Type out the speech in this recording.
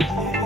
Yeah.